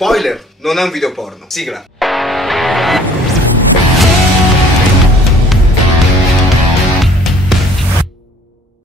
Spoiler, non è un video porno. Sigla.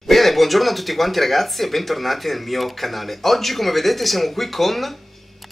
Bene, buongiorno a tutti quanti ragazzi e bentornati nel mio canale. Oggi come vedete siamo qui con...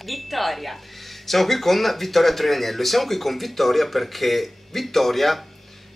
Vittoria. Siamo qui con Vittoria Troianiello e siamo qui con Vittoria perché Vittoria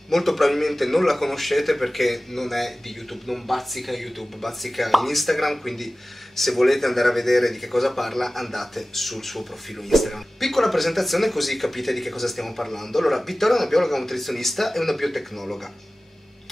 molto probabilmente non la conoscete perché non è di YouTube, non bazzica YouTube, bazzica in Instagram, quindi se volete andare a vedere di che cosa parla andate sul suo profilo Instagram. Piccola presentazione così capite di che cosa stiamo parlando. Allora, Vittoria è una biologa nutrizionista e una biotecnologa.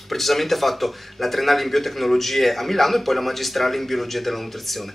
Precisamente ha fatto la triennale in biotecnologie a Milano e poi la magistrale in biologia della nutrizione.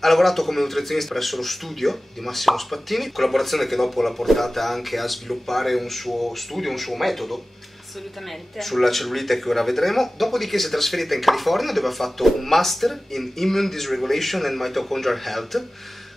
Ha lavorato come nutrizionista presso lo studio di Massimo Spattini, collaborazione che dopo l'ha portata anche a sviluppare un suo studio, un suo metodo Assolutamente. sulla cellulite che ora vedremo. Dopodiché si è trasferita in California dove ha fatto un master in Immune Dysregulation and Mitochondrial Health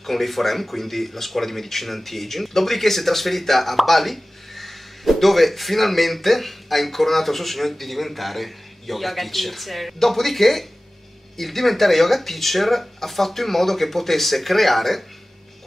con l'A4M, quindi la scuola di medicina anti-aging. Dopodiché si è trasferita a Bali dove finalmente ha incoronato il suo sogno di diventare yoga, Yoga teacher. teacher. Dopodiché il diventare yoga teacher ha fatto in modo che potesse creare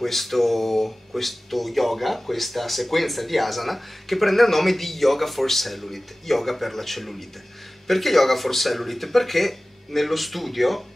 questo, questo yoga, questa sequenza di asana che prende il nome di Yoga for Cellulite, yoga per la cellulite. Perché yoga for cellulite? Perché nello studio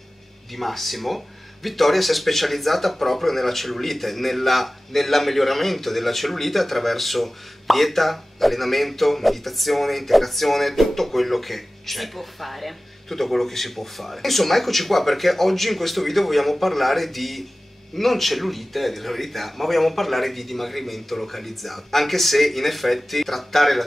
di Massimo Vittoria si è specializzata proprio nella cellulite, nella- nell'ammelioramento della cellulite attraverso dieta, allenamento, meditazione, integrazione, tutto quello che c'è Si può fare. tutto quello che si può fare. Insomma, eccoci qua perché oggi in questo video vogliamo parlare di non cellulite, a dire la verità, ma vogliamo parlare di dimagrimento localizzato. Anche se in effetti trattare la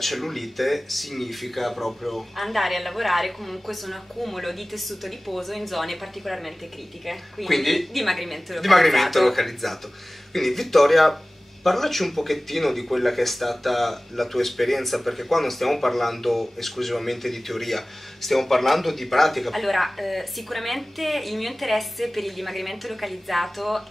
cellulite significa proprio Andare a lavorare comunque su un accumulo di tessuto adiposo in zone particolarmente critiche. Quindi, Quindi, dimagrimento localizzato. dimagrimento localizzato. Quindi Vittoria, parlaci un pochettino di quella che è stata la tua esperienza, perché qua non stiamo parlando esclusivamente di teoria, stiamo parlando di pratica. Allora, eh, sicuramente il mio interesse per il dimagrimento localizzato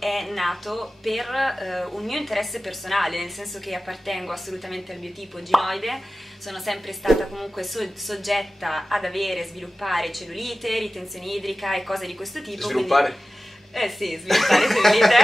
è nato per eh, un mio interesse personale, nel senso che appartengo assolutamente al biotipo ginoide, sono sempre stata comunque so- soggetta ad avere, sviluppare cellulite, ritenzione idrica e cose di questo tipo. Sviluppare? Eh sì, sviluppare cellulite.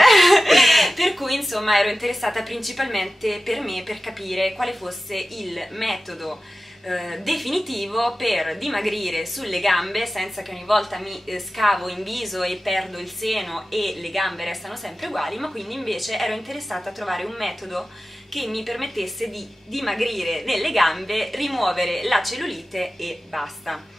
per cui insomma ero interessata principalmente per me per capire quale fosse il metodo eh, definitivo per dimagrire sulle gambe senza che ogni volta mi eh, scavo in viso e perdo il seno e le gambe restano sempre uguali, ma quindi invece ero interessata a trovare un metodo che mi permettesse di dimagrire nelle gambe, rimuovere la cellulite e basta.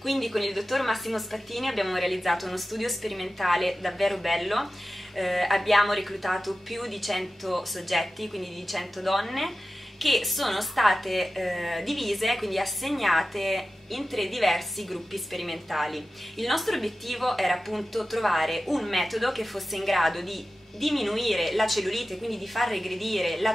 Quindi con il dottor Massimo Spattini abbiamo realizzato uno studio sperimentale davvero bello, eh, abbiamo reclutato più di 100 soggetti, quindi di 100 donne, che sono state eh, divise, quindi assegnate in tre diversi gruppi sperimentali. Il nostro obiettivo era appunto trovare un metodo che fosse in grado di diminuire la cellulite, quindi di far regredire la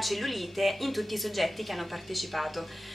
cellulite in tutti i soggetti che hanno partecipato.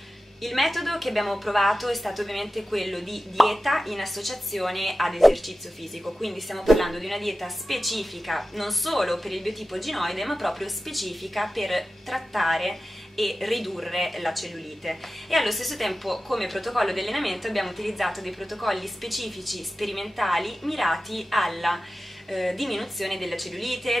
Il metodo che abbiamo provato è stato ovviamente quello di dieta in associazione ad esercizio fisico, quindi stiamo parlando di una dieta specifica non solo per il biotipo ginoide, ma proprio specifica per trattare e ridurre la cellulite. E allo stesso tempo, come protocollo di allenamento, abbiamo utilizzato dei protocolli specifici sperimentali mirati alla eh, diminuzione della cellulite,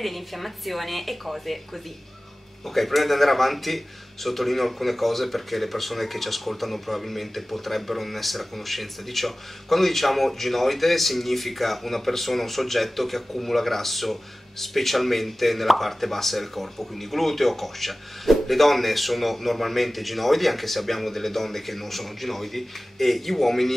dell'infiammazione e cose così. Ok, prima di andare avanti sottolineo alcune cose perché le persone che ci ascoltano probabilmente potrebbero non essere a conoscenza di ciò. Quando diciamo ginoide significa una persona, un soggetto che accumula grasso specialmente nella parte bassa del corpo, quindi gluteo o coscia. Le donne sono normalmente ginoidi, anche se abbiamo delle donne che non sono ginoidi, e gli uomini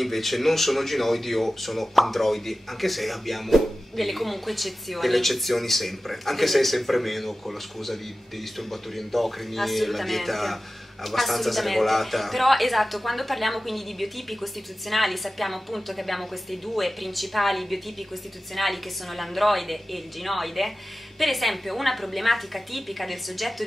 invece non sono ginoidi o sono androidi, anche se abbiamo Delle comunque eccezioni. delle eccezioni sempre, anche se è sempre meno con la scusa di, dei disturbatori endocrini, la Assolutamente. dieta abbastanza sregolata. Però esatto, quando parliamo quindi di biotipi costituzionali, sappiamo appunto che abbiamo questi due principali biotipi costituzionali che sono l'androide e il ginoide. Per esempio, una problematica tipica del soggetto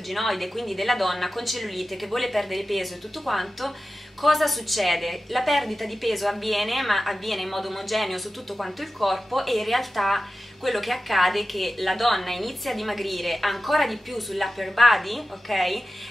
ginoide, quindi della donna con cellulite che vuole perdere peso e tutto quanto, cosa succede? La perdita di peso avviene, ma avviene in modo omogeneo su tutto quanto il corpo e in realtà quello che accade è che la donna inizia a dimagrire ancora di più sull'upper body, ok?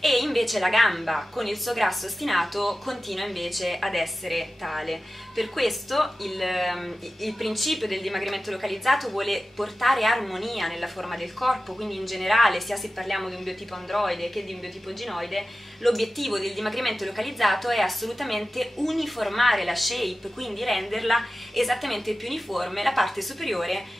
E invece la gamba con il suo grasso ostinato continua invece ad essere tale. Per questo il, ehm, il principio del dimagrimento localizzato vuole portare armonia nella forma del corpo, quindi in generale, sia se parliamo di un biotipo androide che di un biotipo ginoide, l'obiettivo del dimagrimento localizzato è assolutamente uniformare la shape, quindi renderla esattamente più uniforme la parte superiore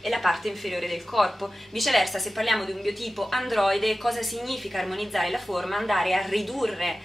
e la parte inferiore del corpo. Viceversa, se parliamo di un biotipo androide, cosa significa armonizzare la forma? Andare a ridurre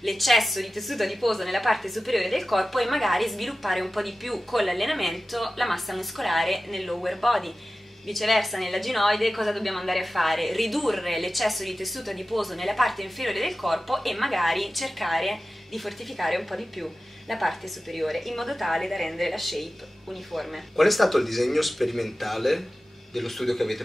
l'eccesso di tessuto adiposo nella parte superiore del corpo e magari sviluppare un po' di più con l'allenamento la massa muscolare nel lower body. Viceversa, nella ginoide cosa dobbiamo andare a fare? Ridurre l'eccesso di tessuto adiposo nella parte inferiore del corpo e magari cercare di fortificare un po' di più la parte superiore in modo tale da rendere la shape uniforme. Qual è stato il disegno sperimentale dello studio che avete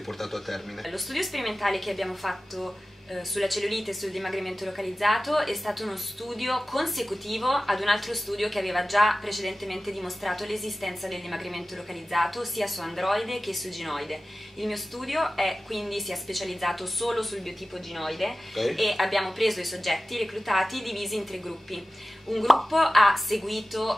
portato a termine? Lo studio sperimentale che abbiamo fatto eh, sulla cellulite e sul dimagrimento localizzato è stato uno studio consecutivo ad un altro studio che aveva già precedentemente dimostrato l'esistenza del dimagrimento localizzato sia su androide che su ginoide. Il mio studio è quindi si è specializzato solo sul biotipo ginoide okay. e abbiamo preso i soggetti reclutati divisi in tre gruppi. Un gruppo ha seguito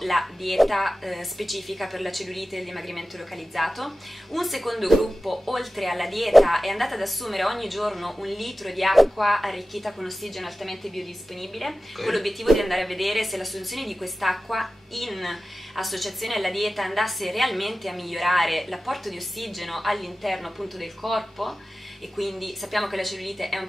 la dieta eh, specifica per la cellulite e il dimagrimento localizzato, un secondo gruppo oltre alla dieta è andato ad assumere ogni giorno un litro di acqua arricchita con ossigeno altamente biodisponibile, okay. con l'obiettivo di andare a vedere se l'assunzione di quest'acqua in associazione alla dieta andasse realmente a migliorare l'apporto di ossigeno all'interno appunto del corpo e quindi sappiamo che la cellulite è un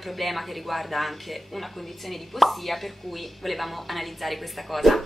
problema che riguarda anche una condizione di possia per cui volevamo analizzare questa cosa.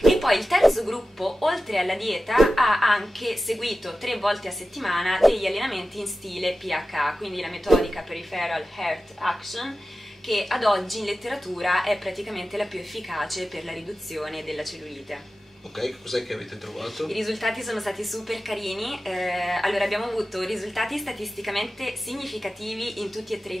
E poi il terzo gruppo, oltre alla dieta, ha anche seguito tre volte a settimana degli allenamenti in stile PH, quindi la metodica Peripheral Heart Action, che ad oggi in letteratura è praticamente la più efficace per la riduzione della cellulite. Ok, cos'è che avete trovato? I risultati sono stati super carini, eh, allora abbiamo avuto risultati statisticamente significativi in tutti e tre i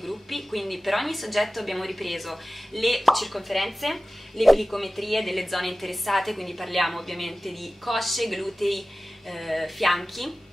gruppi, quindi per ogni soggetto abbiamo ripreso le circonferenze, le plicometrie delle zone interessate, quindi parliamo ovviamente di cosce, glutei, eh, fianchi,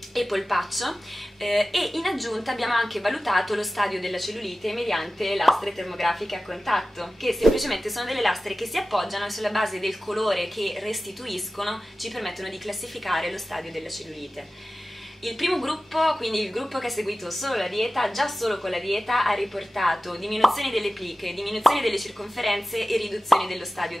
e polpaccio eh, e in aggiunta abbiamo anche valutato lo stadio della cellulite mediante lastre termografiche a contatto che semplicemente sono delle lastre che si appoggiano e sulla base del colore che restituiscono ci permettono di classificare lo stadio della cellulite. Il primo gruppo, quindi il gruppo che ha seguito solo la dieta, già solo con la dieta ha riportato diminuzione delle pliche, diminuzione delle circonferenze e riduzione dello stadio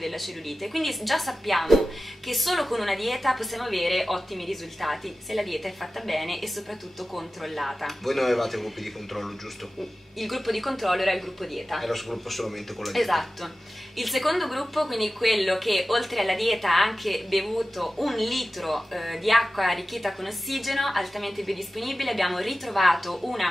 della cellulite. Quindi già sappiamo che solo con una dieta possiamo avere ottimi risultati, se la dieta è fatta bene e soprattutto controllata. Voi non avevate gruppi di controllo, giusto? Il gruppo di controllo era il gruppo dieta. Era il gruppo solamente con la dieta. Esatto. Il secondo gruppo, quindi quello che oltre alla dieta ha anche bevuto un litro eh, di acqua arricchita con ossigeno, altamente biodisponibile, abbiamo ritrovato una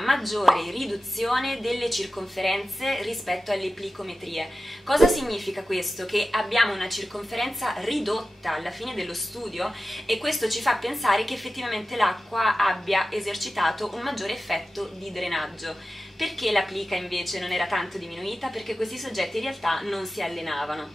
maggiore riduzione delle circonferenze rispetto alle plicometrie. Cosa significa questo? Che abbiamo una circonferenza ridotta alla fine dello studio e questo ci fa pensare che effettivamente l'acqua abbia esercitato un maggiore effetto di drenaggio. Perché la plica invece non era tanto diminuita? Perché questi soggetti in realtà non si allenavano.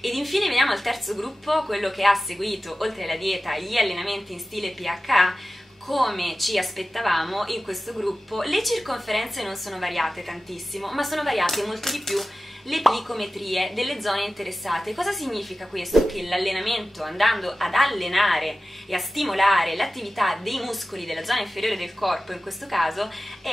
Ed infine veniamo al terzo gruppo, quello che ha seguito, oltre alla dieta, gli allenamenti in stile PH, come ci aspettavamo in questo gruppo, le circonferenze non sono variate tantissimo, ma sono variate molto di più le plicometrie delle zone interessate. Cosa significa questo? Che l'allenamento andando ad allenare e a stimolare l'attività dei muscoli della zona inferiore del corpo, in questo caso, è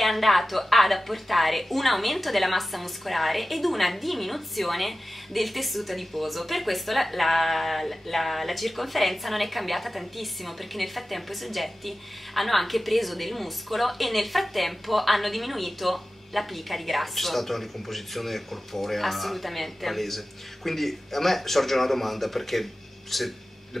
andato ad apportare un aumento della massa muscolare ed una diminuzione del tessuto adiposo. Per questo la, la, la, la circonferenza non è cambiata tantissimo, perché nel frattempo i soggetti hanno anche preso del muscolo e nel frattempo hanno diminuito la plica di grasso. C'è stata una ricomposizione corporea Assolutamente. palese. Quindi a me sorge una domanda perché se le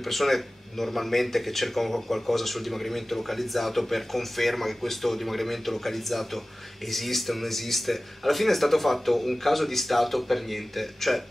persone normalmente che cercano qualcosa sul dimagrimento localizzato per conferma che questo dimagrimento localizzato esiste o non esiste, alla fine è stato fatto un caso di stato per niente, cioè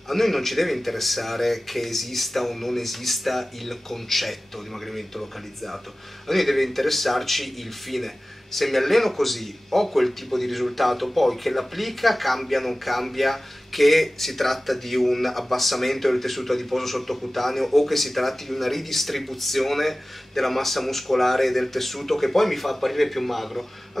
a noi non ci deve interessare che esista o non esista il concetto dimagrimento localizzato, a noi deve interessarci il fine se mi alleno così ho quel tipo di risultato, poi che l'applica cambia, non cambia, che si tratta di un abbassamento del tessuto adiposo sottocutaneo o che si tratti di una ridistribuzione della massa muscolare del tessuto che poi mi fa apparire più magro, a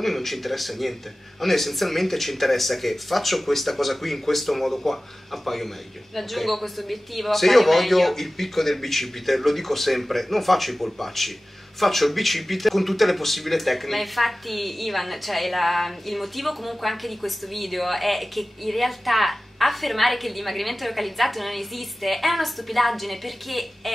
noi non ci interessa niente. A noi essenzialmente ci interessa che faccio questa cosa qui in questo modo qua, appaio meglio. Raggiungo okay? questo obiettivo. Se io voglio meglio. il picco del bicipite, lo dico sempre, non faccio i polpacci faccio il bicipite con tutte le possibili tecniche. Ma infatti Ivan, cioè la, il motivo comunque anche di questo video è che in realtà affermare che il dimagrimento localizzato non esiste è una stupidaggine perché è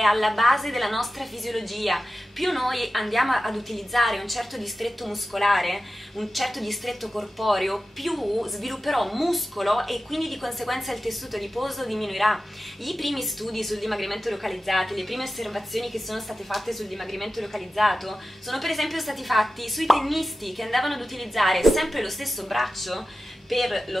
alla base della nostra fisiologia. Più noi andiamo ad utilizzare un certo distretto muscolare, un certo distretto corporeo, più svilupperò muscolo e quindi di conseguenza il tessuto adiposo diminuirà. I primi studi sul dimagrimento localizzato, le prime osservazioni che sono state fatte sul dimagrimento localizzato sono per esempio stati fatti sui tennisti che andavano ad utilizzare sempre lo stesso braccio per lo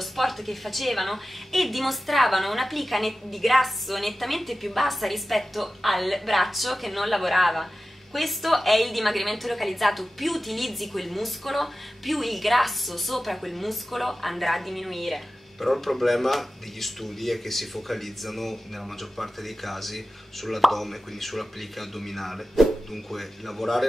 sport che facevano e dimostravano una plica di grasso nettamente più bassa rispetto al braccio che non lavorava. Questo è il dimagrimento localizzato, più utilizzi quel muscolo, più il grasso sopra quel muscolo andrà a diminuire. Però il problema degli studi è che si focalizzano nella maggior parte dei casi sull'addome, quindi sulla plica addominale. Dunque lavorare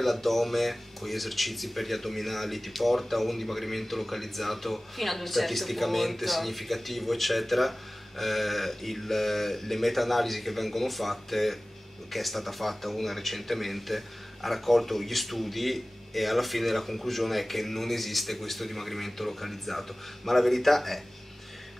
l'addome con gli esercizi per gli addominali ti porta a un dimagrimento localizzato certo statisticamente certo significativo, eccetera. Eh, il, le meta-analisi che vengono fatte, che è stata fatta una recentemente, ha raccolto gli studi e alla fine la conclusione è che non esiste questo dimagrimento localizzato. Ma la verità è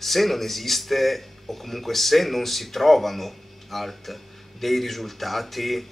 se non esiste o comunque se non si trovano alt dei risultati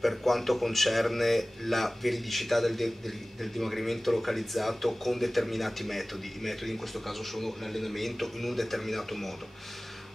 per quanto concerne la veridicità del, del, del, dimagrimento localizzato con determinati metodi. I metodi in questo caso sono l'allenamento in un determinato modo.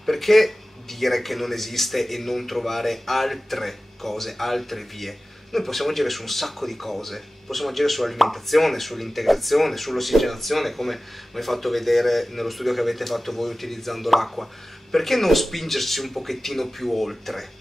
Perché dire che non esiste e non trovare altre cose, altre vie? Noi possiamo agire su un sacco di cose, possiamo agire sull'alimentazione, sull'integrazione, sull'ossigenazione, come mi hai fatto vedere nello studio che avete fatto voi utilizzando l'acqua. Perché non spingersi un pochettino più oltre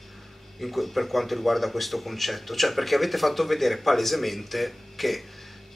per quanto riguarda questo concetto? Cioè perché avete fatto vedere palesemente che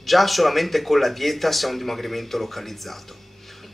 già solamente con la dieta si ha un dimagrimento localizzato.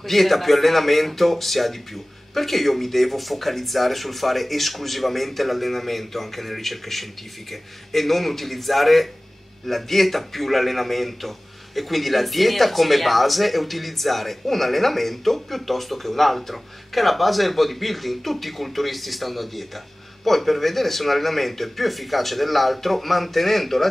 Dieta più allenamento si ha di più perché io mi devo focalizzare sul fare esclusivamente l'allenamento anche nelle ricerche scientifiche e non utilizzare la dieta più l'allenamento? E quindi la dieta come base è utilizzare un allenamento piuttosto che un altro, che è la base del bodybuilding. Tutti i culturisti stanno a dieta. Poi per vedere se un allenamento è più efficace dell'altro, mantenendo la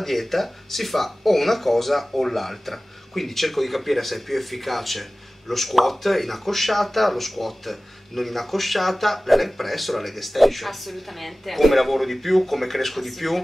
dieta, si fa o una cosa o l'altra. Quindi cerco di capire se è più efficace lo squat in accosciata, lo squat non in accosciata, la leg press o la leg extension. Assolutamente. Come lavoro di più, come cresco di più,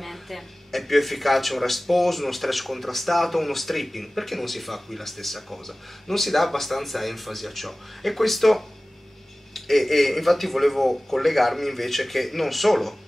è più efficace un rest pose, uno stretch contrastato, uno stripping. Perché non si fa qui la stessa cosa? Non si dà abbastanza enfasi a ciò. E questo, e, e infatti volevo collegarmi invece che non solo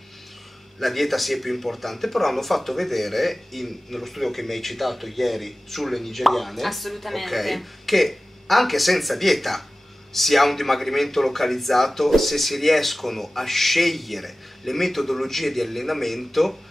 la dieta sia più importante, però hanno fatto vedere in, nello studio che mi hai citato ieri sulle nigeriane, okay, che anche senza dieta si ha un dimagrimento localizzato se si riescono a scegliere le metodologie di allenamento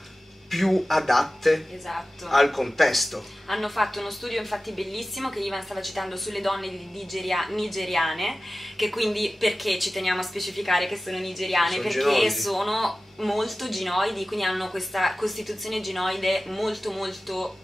più adatte esatto. al contesto. Hanno fatto uno studio infatti bellissimo che Ivan stava citando sulle donne nigeria- nigeriane, che quindi perché ci teniamo a specificare che sono nigeriane? Sono perché ginoidi. sono molto ginoidi, quindi hanno questa costituzione ginoide molto molto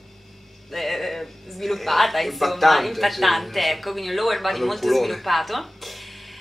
eh, sviluppata, eh, insomma, impattante, impattante sì, ecco, quindi un lower body molto culone. sviluppato.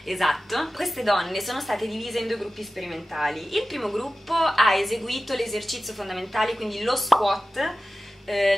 Esatto, queste donne sono state divise in due gruppi sperimentali. Il primo gruppo ha eseguito l'esercizio fondamentale, quindi lo squat,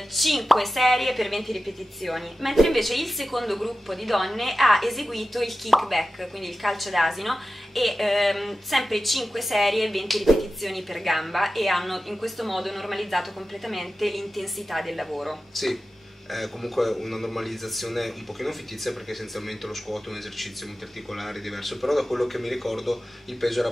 5 eh, serie per 20 ripetizioni, mentre invece il secondo gruppo di donne ha eseguito il kickback, quindi il calcio d'asino, e ehm, sempre 5 serie, 20 ripetizioni per gamba e hanno in questo modo normalizzato completamente l'intensità del lavoro. Sì, è comunque una normalizzazione un pochino fittizia perché essenzialmente lo squat è un esercizio multiarticolare diverso, però da quello che mi ricordo il peso era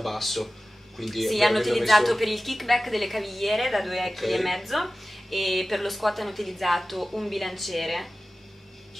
basso. Quindi sì, hanno utilizzato messo... per il kickback delle cavigliere da 2,5 kg okay. e per lo squat hanno utilizzato un bilanciere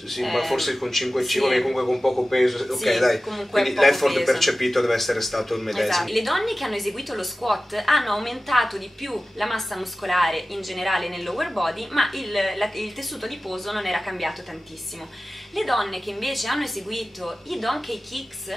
Sì, Eh, ma forse con 5 sì. kg comunque con poco peso. Ok, Sì, dai. comunque Quindi l'effort peso. percepito deve essere stato il medesimo. Esatto. Le donne che hanno eseguito lo squat hanno aumentato di più la massa muscolare in generale nel lower body, ma il, la- il tessuto adiposo non era cambiato tantissimo. Le donne che invece hanno eseguito i donkey kicks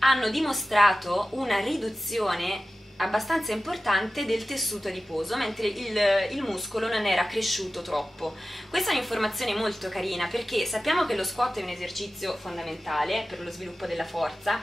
hanno dimostrato una riduzione abbastanza importante del tessuto adiposo, mentre il, il muscolo non era cresciuto troppo. Questa è un'informazione molto carina perché sappiamo che lo squat è un esercizio fondamentale per lo sviluppo della forza,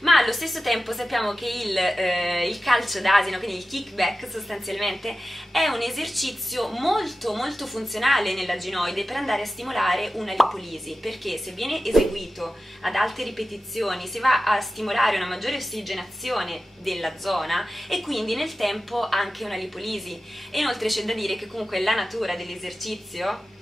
ma allo stesso tempo sappiamo che il, eh, il calcio d'asino, quindi il kickback sostanzialmente, è un esercizio molto molto funzionale nella ginoide per andare a stimolare una lipolisi, perché se viene eseguito ad alte ripetizioni si va a stimolare una maggiore ossigenazione della zona e quindi nel tempo anche una lipolisi. E inoltre c'è da dire che comunque la natura dell'esercizio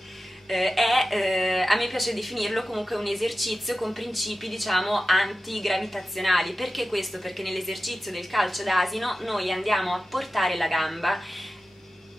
eh, è, eh, a me piace definirlo comunque un esercizio con principi diciamo antigravitazionali. Perché questo? Perché nell'esercizio del calcio d'asino noi andiamo a portare la gamba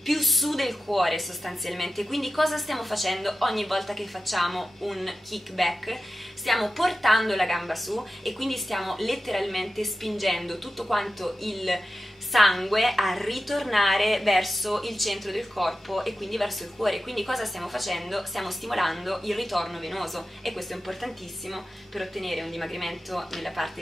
più su del cuore sostanzialmente. Quindi cosa stiamo facendo ogni volta che facciamo un kickback? Stiamo portando la gamba su e quindi stiamo letteralmente spingendo tutto quanto il sangue a ritornare verso il centro del corpo e quindi verso il cuore. Quindi cosa stiamo facendo? Stiamo stimolando il ritorno venoso e questo è importantissimo per ottenere un dimagrimento nella parte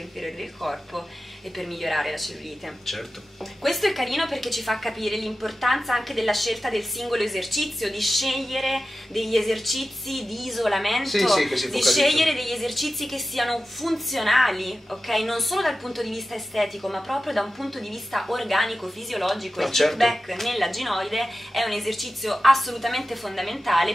inferiore del corpo e per migliorare la cellulite. Certo. Questo è carino perché ci fa capire l'importanza anche della scelta del singolo esercizio, di scegliere degli esercizi di isolamento, Sì, sì, di scegliere degli esercizi che siano funzionali, ok? Non solo dal punto di vista estetico, ma proprio da un punto di vista organico, fisiologico. No, Il certo. kickback nella ginoide è un esercizio assolutamente fondamentale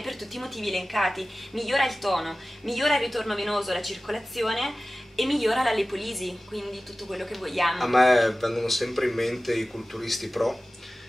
per tutti i motivi elencati. Migliora il tono, migliora il ritorno venoso, la circolazione e migliora la lipolisi, quindi tutto quello che vogliamo. A me vengono sempre in mente i culturisti pro,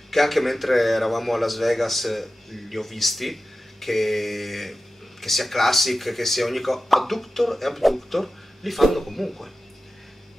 che anche mentre eravamo a Las Vegas eh, li ho visti, che, che sia classic, che sia ogni cosa, adductor e abductor li fanno comunque.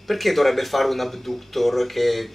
Perché dovrebbe fare un abductor che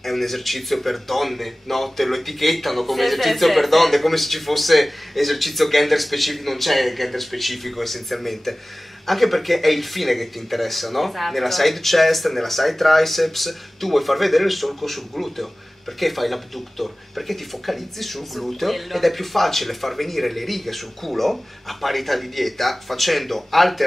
è un esercizio per donne, no? Te lo etichettano come Sì, esercizio sì, per sì. donne, come se ci fosse esercizio gender specifico, non c'è gender specifico essenzialmente. Anche perché è il fine che ti interessa, no? Esatto. Nella side chest, nella side triceps, tu vuoi far vedere il solco sul gluteo. Perché fai l'abductor? Perché ti focalizzi sul Su gluteo quello. ed è più facile far venire le righe sul culo a parità di dieta facendo alte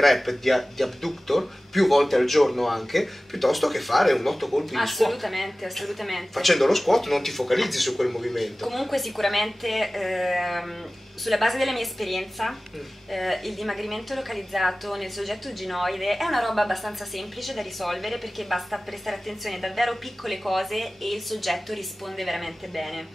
rep di, di abductor più volte al giorno anche piuttosto che fare un 8 colpi di squat. Assolutamente, assolutamente. Facendo lo squat non ti focalizzi su quel movimento. Comunque sicuramente ehm, sulla base della mia esperienza Mm. eh, il dimagrimento localizzato nel soggetto ginoide è una roba abbastanza semplice da risolvere perché basta prestare attenzione a davvero piccole cose e il soggetto risponde veramente bene.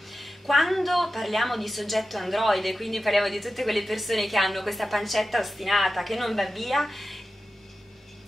Quando parliamo di soggetto androide, quindi parliamo di tutte quelle persone che hanno questa pancetta ostinata che non va via,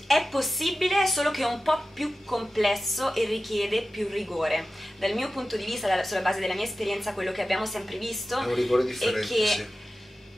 è possibile, solo che è un po' più complesso e richiede più rigore. Dal mio punto di vista, sulla base della mia esperienza, quello che abbiamo sempre visto È un rigore differente, che sì.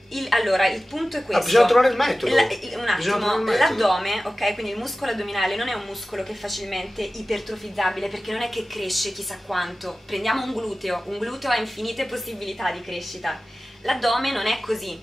il- allora, il punto è questo. Ah, bisogna trovare il metodo. La- il- un attimo, metodo. l'addome, ok, quindi il muscolo addominale non è un muscolo che è facilmente ipertrofizzabile perché non è che cresce chissà quanto. Prendiamo un gluteo, un gluteo ha infinite possibilità di crescita. L'addome non è così.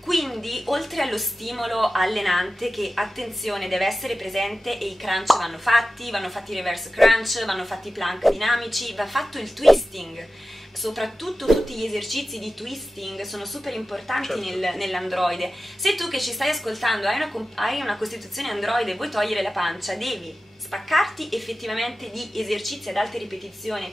Quindi, oltre allo stimolo allenante, che attenzione deve essere presente e i crunch vanno fatti, vanno fatti i reverse crunch, vanno fatti i plank dinamici, va fatto il twisting. Soprattutto tutti gli esercizi di twisting sono super importanti Certo. nel- nell'androide. Se tu che ci stai ascoltando hai una, hai una costituzione androide e vuoi togliere la pancia, devi spaccarti effettivamente di esercizi ad alte ripetizioni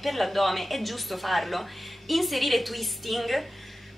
per l'addome, è giusto farlo. Inserire twisting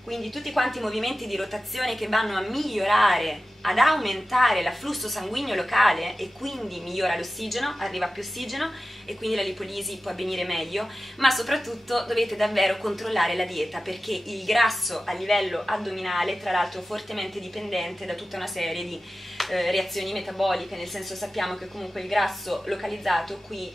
quindi tutti quanti i movimenti di rotazione che vanno a migliorare, ad aumentare l'afflusso sanguigno locale e quindi migliora l'ossigeno, arriva più ossigeno e quindi la lipolisi può avvenire meglio, ma soprattutto dovete davvero controllare la dieta perché il grasso a livello addominale, tra l'altro fortemente dipendente da tutta una serie di eh, reazioni metaboliche, nel senso sappiamo che comunque il grasso localizzato qui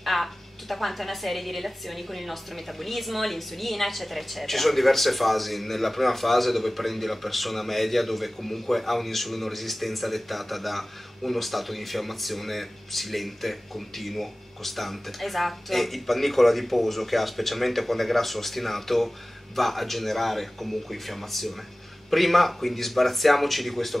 ha tutta quanta una serie di relazioni con il nostro metabolismo, l'insulina, eccetera, eccetera. Ci sono diverse fasi. Nella prima fase dove prendi la persona media, dove comunque ha un'insulinoresistenza dettata da uno stato di infiammazione silente, continuo, costante. Esatto. E il pannicolo adiposo che ha, specialmente quando è grasso ostinato, va a generare comunque infiammazione. Prima, quindi sbarazziamoci di questo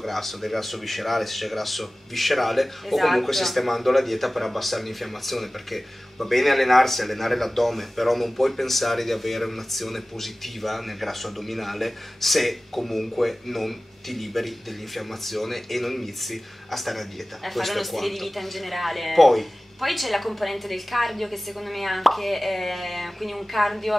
grasso, del grasso viscerale, se c'è grasso viscerale, o comunque Esatto. sistemando la dieta per abbassare l'infiammazione, perché va bene allenarsi, allenare l'addome, però non puoi pensare di avere un'azione positiva nel grasso addominale se comunque non ti liberi dell'infiammazione e non inizi a stare a dieta. è fare Questo uno stile di vita in generale. Poi, Poi c'è la componente del cardio che secondo me anche è quindi un cardio a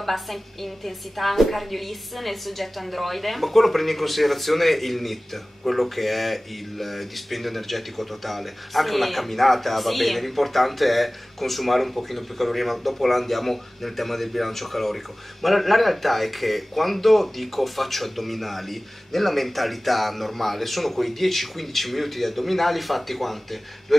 bassa in- intensità, un cardio LIS nel soggetto androide. Ma quello prende in considerazione il NIT, quello che è il dispendio energetico totale. Anche Sì. una camminata va Sì. bene, l'importante è consumare un pochino più calorie, ma dopo là andiamo nel tema del bilancio calorico. Ma la, la realtà è che quando dico faccio addominali, nella mentalità normale sono quei 10-15 minuti di addominali fatti quante? Due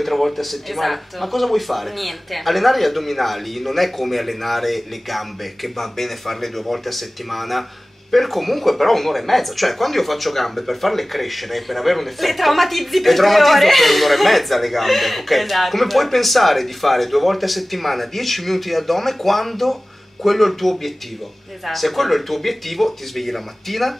o tre volte a settimana? Esatto. Ma cosa vuoi fare? Niente. Allenare gli addominali non è come allenare le gambe, che va bene farle due volte a settimana, per comunque però un'ora e mezza. Cioè, quando io faccio gambe per farle crescere, per avere un effetto... Le traumatizzi le per due traumatizzo per un'ora e mezza le gambe, ok? Esatto. Come puoi pensare di fare due volte a settimana 10 minuti di addome quando quello è il tuo obiettivo? Esatto. Se quello è il tuo obiettivo, ti svegli la mattina,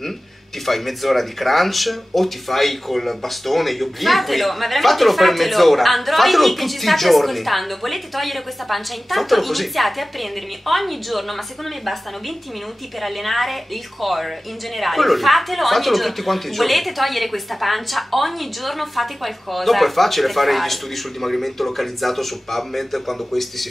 mm, ti fai mezz'ora di crunch o ti fai col bastone gli obliqui. Fatelo, ma veramente fatelo per fatelo. mezz'ora. Androidi fatelo che ci state ascoltando, volete togliere questa pancia? Intanto iniziate a prendermi ogni giorno, ma secondo me bastano 20 minuti per allenare il core in generale. Quello lì. Fatelo ogni Fatelo giorno. tutti quanti giorni. Volete togliere questa pancia? Ogni giorno fate qualcosa. Dopo è facile per fare fare. gli studi sul dimagrimento localizzato su PubMed quando questi si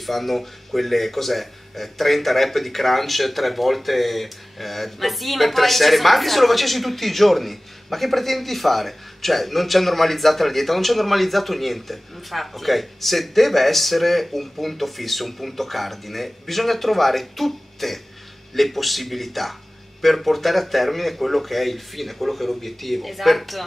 fanno quelle cos'è? Eh, 30 rep di crunch tre volte eh, Ma sì, per ma tre serie, ma anche se lo facessi tutti i giorni. Ma che pretendi di fare? Cioè, non c'è normalizzata la dieta, non c'è normalizzato niente. Infatti. Ok, se deve essere un punto fisso, un punto cardine, bisogna trovare tutte le possibilità per portare a termine quello che è il fine, quello che è l'obiettivo, per Esatto.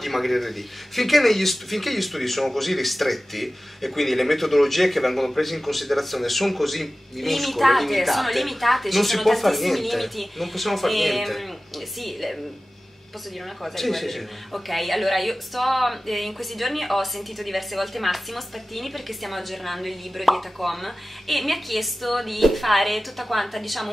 dimagrire lì. Finché, finché gli studi sono così ristretti e quindi le metodologie che vengono prese in considerazione sono così minuscole, limitate, limitate, sono limitate, non si può fare niente. limiti. Non possiamo fare niente. Ehm, sì, le- posso dire una cosa? Sì, sì, sì. Ok, allora io sto eh, in questi giorni ho sentito diverse volte Massimo Spattini perché stiamo aggiornando il libro Dietacom e mi ha chiesto di fare tutta quanta, diciamo,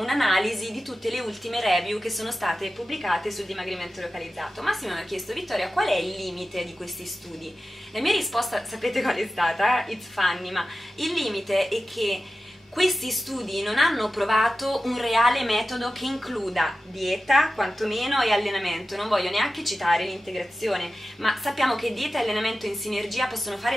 un'analisi di tutte le ultime review che sono state pubblicate sul dimagrimento localizzato. Massimo mi ha chiesto Vittoria, qual è il limite di questi studi? La mia risposta, sapete qual è stata? It's funny, ma il limite è che questi studi non hanno provato un reale metodo che includa dieta, quantomeno, e allenamento. Non voglio neanche citare l'integrazione, ma sappiamo che dieta e allenamento in sinergia possono fare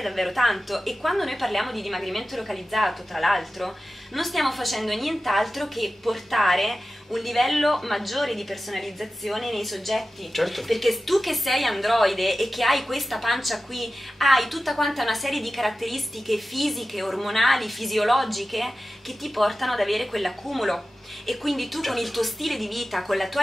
davvero tanto e quando noi parliamo di dimagrimento localizzato, tra l'altro, non stiamo facendo nient'altro che portare un livello maggiore di personalizzazione nei soggetti. Certo. Perché tu che sei androide e che hai questa pancia qui, hai tutta quanta una serie di caratteristiche fisiche, ormonali, fisiologiche che ti portano ad avere quell'accumulo. E quindi tu con il tuo stile di vita, con la tua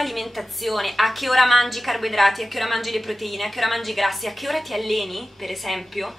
alimentazione, a che ora mangi i carboidrati, a che ora mangi le proteine, a che ora mangi i grassi, a che ora ti alleni, per esempio,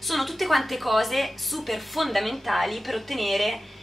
sono tutte quante cose super fondamentali per ottenere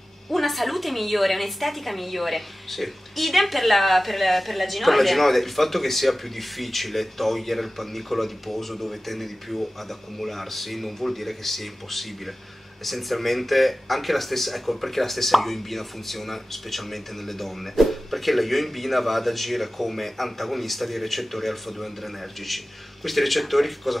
una salute migliore, un'estetica migliore. Sì. Idem per la, per la, per la Per ginoide. la ginoide, il fatto che sia più difficile togliere il pannicolo adiposo dove tende di più ad accumularsi non vuol dire che sia impossibile. Essenzialmente anche la stessa, ecco perché la stessa ioimbina funziona specialmente nelle donne, perché la ioimbina va ad agire come antagonista dei recettori alfa-2 adrenergici. Questi recettori che cosa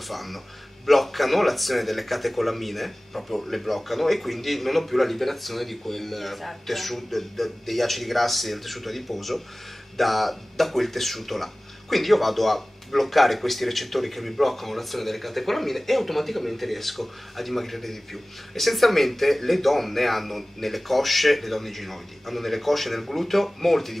fanno? Bloccano l'azione delle catecolamine, proprio le bloccano e quindi non ho più la liberazione di quel Esatto. tessuto, de- de- degli acidi grassi del tessuto adiposo da, da quel tessuto là. Quindi io vado a bloccare questi recettori che mi bloccano l'azione delle catecolamine e automaticamente riesco a dimagrire di più. Essenzialmente le donne hanno nelle cosce, le donne ginoidi, hanno nelle cosce e nel gluteo molti di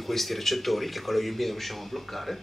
questi recettori che con la non riusciamo a bloccare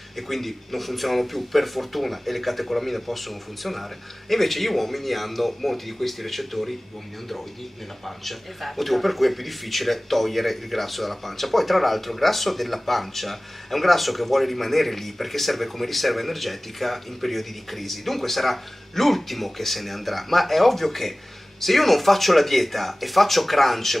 e quindi non funzionano più per fortuna e le catecolamine possono funzionare e invece gli uomini hanno molti di questi recettori, gli uomini androidi, nella pancia Esatto. motivo per cui è più difficile togliere il grasso dalla pancia. Poi, tra l'altro, il grasso della pancia è un grasso che vuole rimanere lì perché serve come riserva energetica in periodi di crisi. Dunque sarà l'ultimo che se ne andrà. Ma è ovvio che se io non faccio la dieta e faccio crunch,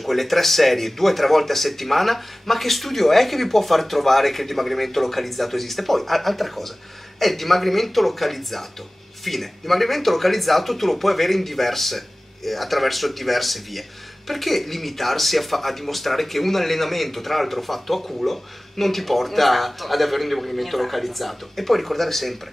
quelle tre serie, due o tre volte a settimana, ma che studio è che vi può far trovare che il dimagrimento localizzato esiste? Poi, altra cosa, è il dimagrimento localizzato. Fine. Dimagrimento localizzato tu lo puoi avere in diverse, eh, attraverso diverse vie perché limitarsi a, fa- a dimostrare che un allenamento, tra l'altro fatto a culo, non ti porta Esatto. ad avere un dimagrimento Esatto. localizzato? E poi ricordare sempre,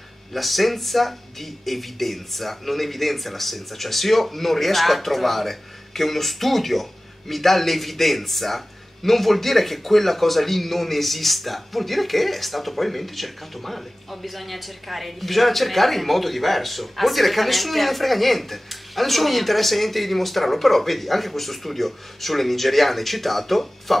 l'assenza di evidenza non evidenzia l'assenza, cioè se io non riesco a Esatto. trovare che uno studio mi dà l'evidenza, non vuol dire che quella cosa lì non esista, vuol dire che è stato probabilmente cercato male. O bisogna cercare di Bisogna cercare in modo diverso. Vuol dire che a nessuno gliene frega niente. A nessuno gli interessa niente di dimostrarlo. Però vedi, anche questo studio sulle nigeriane citato fa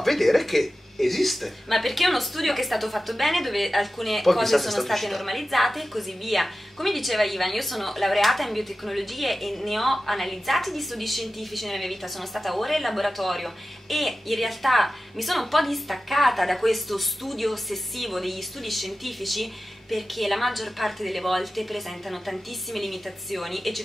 vedere che esiste. Ma perché è uno studio che è stato fatto bene, dove alcune Poi cose sono state normalizzate e così via. Come diceva Ivan, io sono laureata in biotecnologie e ne ho analizzati di studi scientifici nella mia vita, sono stata ore in laboratorio e in realtà mi sono un po' distaccata da questo studio ossessivo degli studi scientifici perché la maggior parte delle volte presentano tantissime limitazioni e ci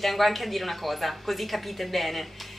tengo anche a dire una cosa, così capite bene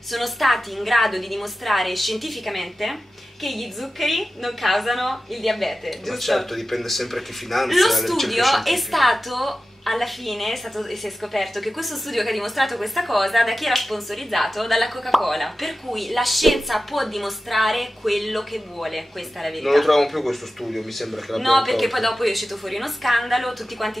sono stati in grado di dimostrare scientificamente che gli zuccheri non causano il diabete, Ma giusto? certo, dipende sempre chi finanzia Lo studio è stato alla fine è stato, si è scoperto che questo studio che ha dimostrato questa cosa da chi era sponsorizzato? Dalla Coca-Cola. Per cui la scienza può dimostrare quello che vuole, questa è la verità. Non lo troviamo più questo studio, mi sembra che l'abbiamo No, perché tolto. poi dopo è uscito fuori uno scandalo, tutti quanti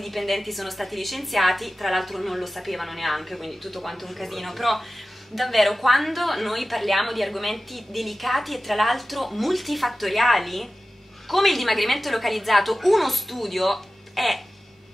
i dipendenti sono stati licenziati, tra l'altro non lo sapevano neanche, quindi tutto quanto un casino, però davvero quando noi parliamo di argomenti delicati e tra l'altro multifattoriali, come il dimagrimento localizzato, uno studio è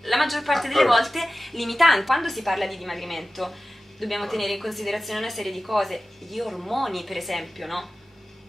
la maggior parte delle Allora. volte limitante. Quando si parla di dimagrimento dobbiamo tenere in considerazione una serie di cose, gli ormoni per esempio, no?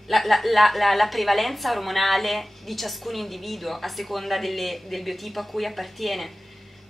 La, la- la- la- la prevalenza ormonale di ciascun individuo a seconda delle- del biotipo a cui appartiene.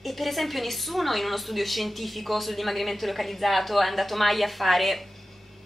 E per esempio nessuno in uno studio scientifico sul dimagrimento localizzato è andato mai a fare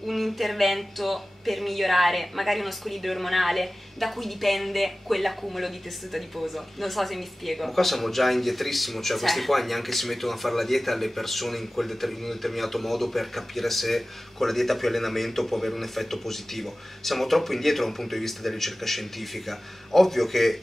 un intervento per migliorare magari uno squilibrio ormonale da cui dipende quell'accumulo di tessuto adiposo. Non so se mi Ma spiego. qua siamo già indietrissimo, cioè Sì. questi qua neanche si mettono a fare la dieta alle persone in, quel deter- in un determinato modo per capire se con la dieta più allenamento può avere un effetto positivo. Siamo troppo indietro da un punto di vista della ricerca scientifica. Ovvio che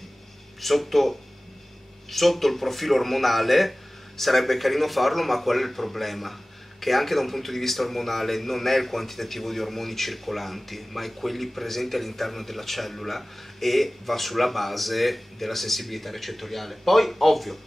sotto, sotto il profilo ormonale sarebbe carino farlo, ma qual è il problema? Che anche da un punto di vista ormonale non è il quantitativo di ormoni circolanti, ma è quelli presenti all'interno della cellula e va sulla base della sensibilità recettoriale. Poi, ovvio,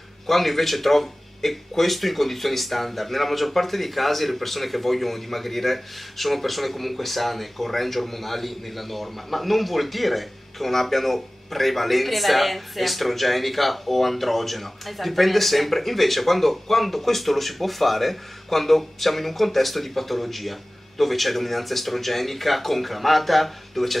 quando invece trovi, e questo in condizioni standard, nella maggior parte dei casi le persone che vogliono dimagrire sono persone comunque sane, con range ormonali nella norma, ma non vuol dire che non abbiano prevalenza Prevalenze. estrogenica o androgena. Dipende sempre. Invece, quando, quando questo lo si può fare, quando siamo in un contesto di patologia, dove c'è dominanza estrogenica conclamata, dove c'è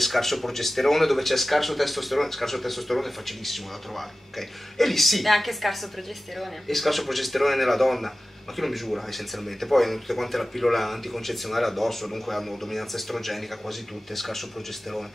scarso progesterone, dove c'è scarso testosterone. Scarso testosterone è facilissimo da trovare, ok? E lì sì, E anche scarso progesterone. e scarso progesterone nella donna. Ma chi lo misura essenzialmente? Poi hanno tutte quante la pillola anticoncezionale addosso, dunque hanno dominanza estrogenica quasi tutte, scarso progesterone.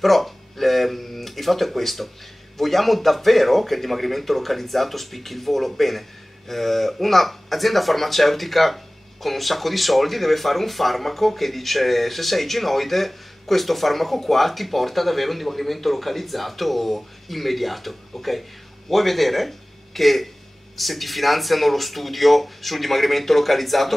Però ehm, il fatto è questo: vogliamo davvero che il dimagrimento localizzato spicchi il volo? Bene, eh, un'azienda farmaceutica con un sacco di soldi deve fare un farmaco che dice se sei ginoide questo farmaco qua ti porta ad avere un dimagrimento localizzato immediato, ok? Vuoi vedere che se ti finanziano lo studio sul dimagrimento localizzato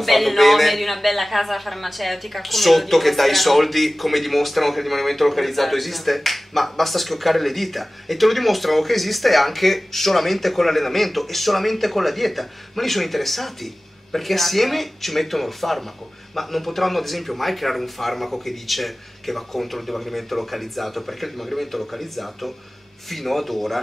Un nome bene di una bella casa farmaceutica. sotto che dai soldi come dimostrano che il dimagrimento localizzato Esatto. esiste? Ma basta schioccare le dita e te lo dimostrano che esiste anche solamente con l'allenamento e solamente con la dieta. Ma lì sono interessati perché Esatto. assieme ci mettono il farmaco. Ma non potranno ad esempio mai creare un farmaco che dice che va contro il dimagrimento localizzato perché il dimagrimento localizzato fino ad ora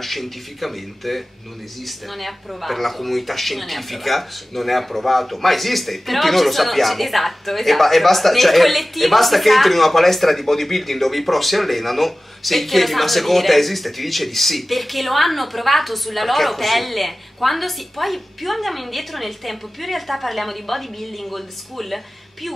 scientificamente non esiste. Non è approvato. Per la comunità Non è scientifica approvato, non è approvato, ma esiste, Però tutti noi lo sono- sappiamo. Esatto, esatto. E, ba- e basta, cioè, e- e basta che sa- entri in una palestra di bodybuilding dove i pro si allenano, se gli chiedi ma secondo te dire. esiste, ti dice di sì. Perché lo hanno provato sulla Perché loro pelle. Quando si, poi più andiamo indietro nel tempo, più in realtà parliamo di bodybuilding old school, più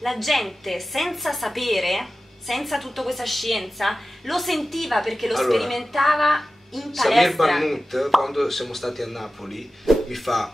la gente senza sapere, senza tutta questa scienza, lo sentiva perché lo Allora, sperimentava in Samir palestra. Bannut, quando siamo stati a Napoli, mi fa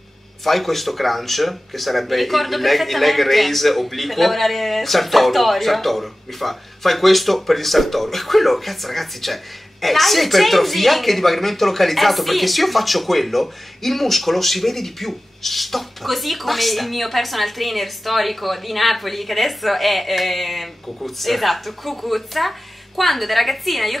fai questo crunch, che sarebbe il, leg, il leg raise obliquo, sartorio, sartorio. sartorio, mi fa fai questo per il sartorio. E quello, cazzo ragazzi, cioè, è Life sia ipertrofia changing. che dimagrimento localizzato, Eh sì. perché se io faccio quello, il muscolo si vede di più. Stop. Così come Basta. il mio personal trainer storico di Napoli, che adesso è... eh, Cucuzza. Esatto, Cucuzza. Quando da ragazzina gli ho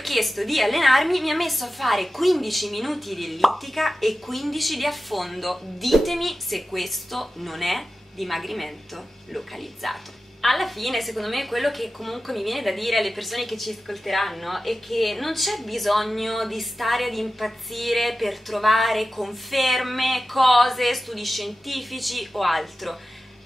chiesto di allenarmi, mi ha messo a fare 15 minuti di ellittica e 15 di affondo. Ditemi se questo non è dimagrimento localizzato. Alla fine, secondo me, quello che comunque mi viene da dire alle persone che ci ascolteranno è che non c'è bisogno di stare ad impazzire per trovare conferme, cose, studi scientifici o altro.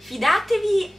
Fidatevi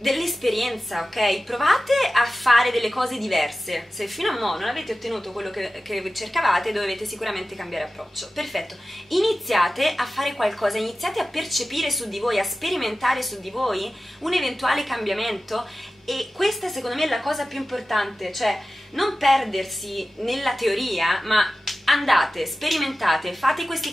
dell'esperienza, ok? Provate a fare delle cose diverse. Se fino a mo' non avete ottenuto quello che, che cercavate, dovete sicuramente cambiare approccio. Perfetto. Iniziate a fare qualcosa, iniziate a percepire su di voi, a sperimentare su di voi un eventuale cambiamento e questa secondo me è la cosa più importante, cioè non perdersi nella teoria, ma andate, sperimentate, fate questi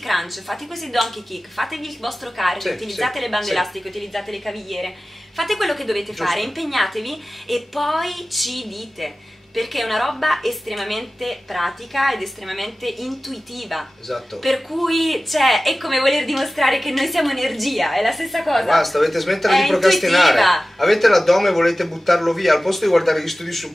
crunch, fate questi donkey kick, fatevi il vostro cardio, Sì, utilizzate sì, le bande sì. elastiche, utilizzate le cavigliere, fate quello che dovete Giusto. fare, impegnatevi e poi ci dite. Perché è una roba estremamente pratica ed estremamente intuitiva. Esatto. Per cui, cioè, è come voler dimostrare che noi siamo energia, è la stessa cosa. Basta, dovete smettere di procrastinare. intuitiva. Avete l'addome e volete buttarlo via. Al posto di guardare gli studi su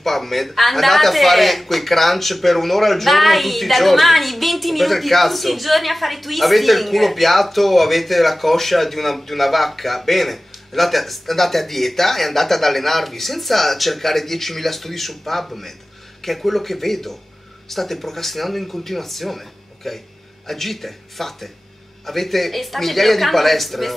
PubMed, andate, Andate- a fare quei crunch per un'ora al giorno tutti Vai i da giorni. domani 20 Rompete minuti tutti i giorni a fare twisting. Avete il culo piatto, avete la coscia di una, di una vacca, bene, andate a, andate a dieta e andate ad allenarvi senza cercare 10.000 studi su PubMed, che è quello che vedo. State procrastinando in continuazione, ok? Agite, fate. Avete migliaia di palestre nella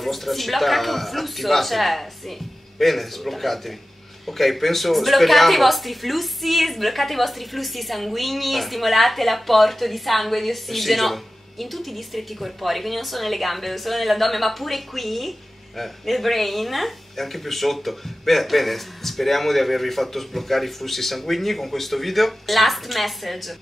vostra si città. blocca anche un flusso, cioè, sì. Bene, sbloccatevi. Ok, penso Sbloccate speriamo. i vostri flussi, sbloccate i vostri flussi sanguigni, Eh. stimolate l'apporto di sangue e di ossigeno, Ossigeno. in tutti i distretti corporei, quindi non solo nelle gambe, non solo nell'addome, ma pure qui, Eh, nel brain. e anche più sotto. Bene, bene, speriamo di avervi fatto sbloccare i flussi sanguigni con questo video. Last message.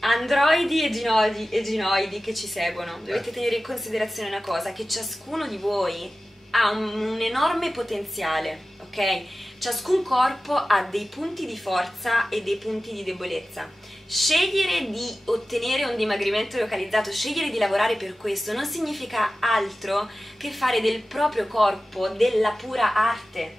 Androidi e ginoidi, e ginoidi che ci seguono, dovete Eh. tenere in considerazione una cosa, che ciascuno di voi ha un, un enorme potenziale, ok? Ciascun corpo ha dei punti di forza e dei punti di debolezza. Scegliere di ottenere un dimagrimento localizzato, scegliere di lavorare per questo non significa altro che fare del proprio corpo della pura arte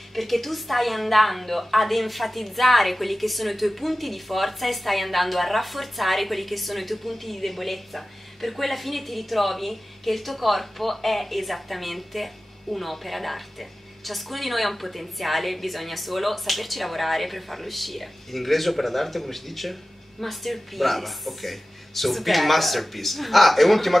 perché tu stai andando ad enfatizzare quelli che sono i tuoi punti di forza e stai andando a rafforzare quelli che sono i tuoi punti di debolezza. Per cui alla fine ti ritrovi che il tuo corpo è esattamente un'opera d'arte. Ciascuno di noi ha un potenziale, bisogna solo saperci lavorare per farlo uscire. In inglese opera d'arte come si dice? Masterpiece. Brava, ok. So, Super. big masterpiece. Ah, e ultima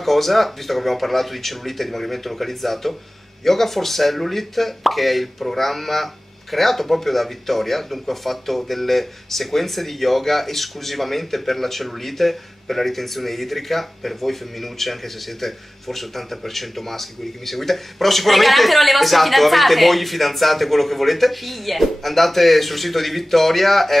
cosa, visto che abbiamo parlato di cellulite e dimagrimento localizzato, Yoga for Cellulite, che è il programma creato proprio da Vittoria, dunque ha fatto delle sequenze di yoga esclusivamente per la cellulite, per la ritenzione idrica, per voi femminucce, anche se siete forse 80% maschi quelli che mi seguite, però sicuramente esatto, avete mogli, fidanzate, quello che volete. Figlie. Andate sul sito di Vittoria, è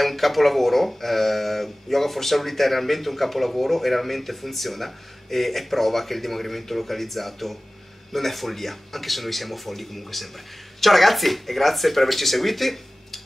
un capolavoro, eh, Yoga for Cellulite è realmente un capolavoro e realmente funziona e è prova che il dimagrimento localizzato non è follia, anche se noi siamo folli comunque sempre. Ciao ragazzi e grazie per averci seguiti,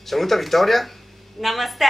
saluta Vittoria, Namaste.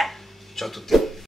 ciao a tutti.